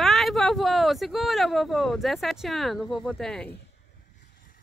Vai, vovô. Segura, vovô. 17 anos o vovô tem.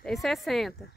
Tem 60.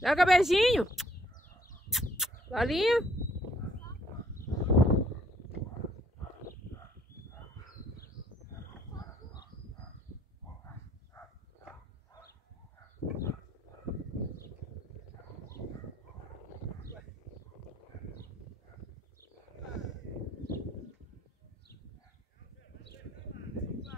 Joga beijinho. valinha.